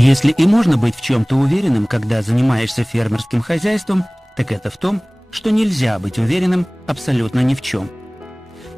Если и можно быть в чем-то уверенным, когда занимаешься фермерским хозяйством, так это в том, что нельзя быть уверенным абсолютно ни в чем.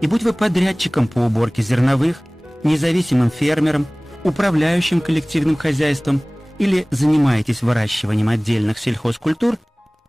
И будь вы подрядчиком по уборке зерновых, независимым фермером, управляющим коллективным хозяйством или занимаетесь выращиванием отдельных сельхозкультур,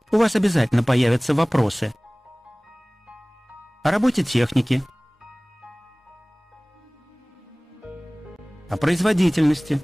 у вас обязательно появятся вопросы о работе техники, о производительности,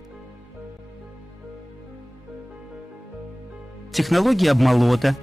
технологии обмолота,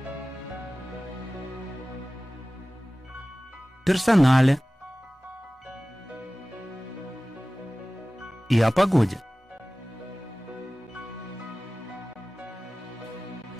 персонале и о погоде.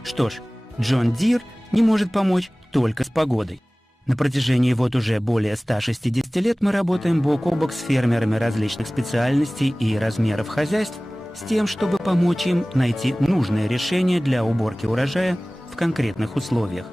Что ж, Джон Дир не может помочь только с погодой. На протяжении вот уже более 160 лет мы работаем бок о бок с фермерами различных специальностей и размеров хозяйств с тем, чтобы помочь им найти нужное решение для уборки урожая в конкретных условиях.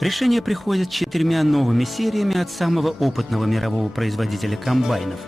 Решение приходит с четырьмя новыми сериями от самого опытного мирового производителя комбайнов.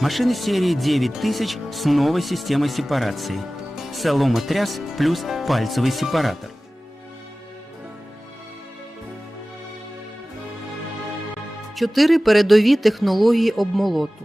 Машины серии 9000 с новой системой сепарации. Солома-тряс плюс пальцевый сепаратор. Чотири передові технології обмолоту.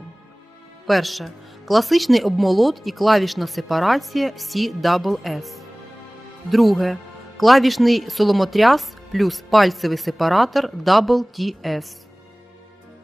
Перше. Класичний обмолот і клавішна сепарація CWS. Друге. Клавішний соломотряс плюс пальцевий сепаратор WTS.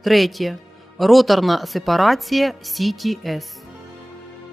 Третє. Роторна сепарація CTS.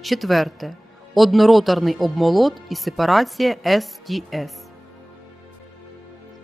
Четверте. Однороторний обмолот і сепарація STS.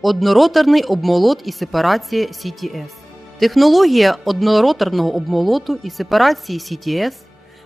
Однороторний обмолот і сепарація CTS. Технологія однороторного обмолоту і сепарації CTS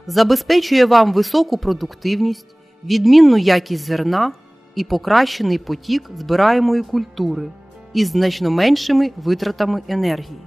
забезпечує вам високу продуктивність, відмінну якість зерна і покращений потік збираємої культури із значно меншими витратами енергії.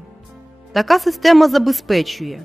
Така система забезпечує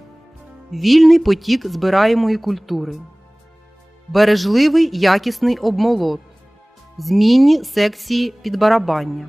вільний потік збираємої культури, бережливий якісний обмолот, змінні секції підбарабання,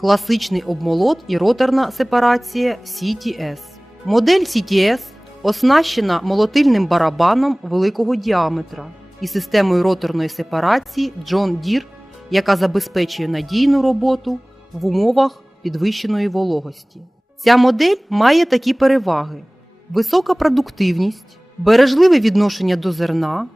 класичний обмолот і роторна сепарація CTS. Модель CTS оснащена молотильним барабаном великого діаметра і системою роторної сепарації John Deere, яка забезпечує надійну роботу в умовах підвищеної вологості. Ця модель має такі переваги: висока продуктивність, бережливе відношення до зерна,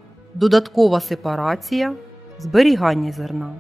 додаткова сепарація, зберігання зерна.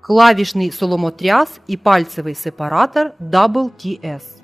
Клавішний соломотряс і пальцевий сепаратор WTS.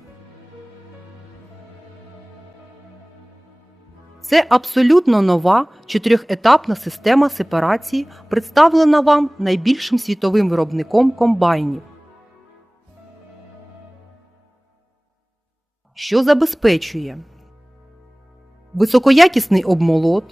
Це абсолютно нова чотирьохетапна система сепарації, представлена вам найбільшим світовим виробником комбайнів. Що забезпечує високоякісний обмолот,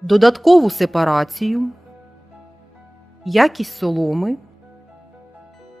додаткову сепарацію, якість соломи,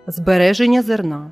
збереження зерна.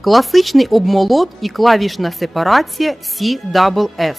Класичний обмолот і клавішна сепарація CWS.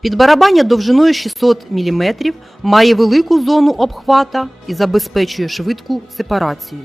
Підбарабання довжиною 600 мм має велику зону обхвата і забезпечує швидку сепарацію.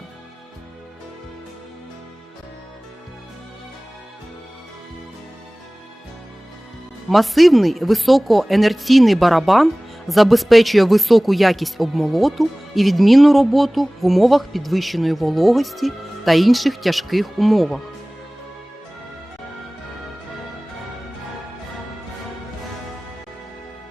Масивний високоенерційний барабан забезпечує високу якість обмолоту і відмінну роботу в умовах підвищеної вологості та інших тяжких умовах.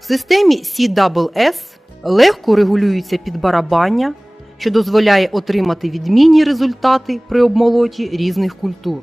В системі CWS легко регулюється підбарабання, що дозволяє отримати відмінні результати при обмолоті різних культур.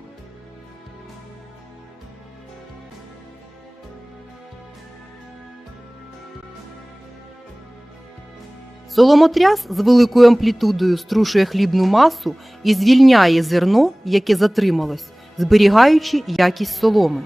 Соломотряс з великою амплітудою струшує хлібну масу і звільняє зерно, яке затрималось, зберігаючи якість соломи.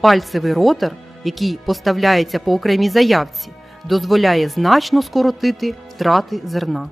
Пальцевий ротор, який поставляється по окремій заявці, дозволяє значно скоротити втрати зерна.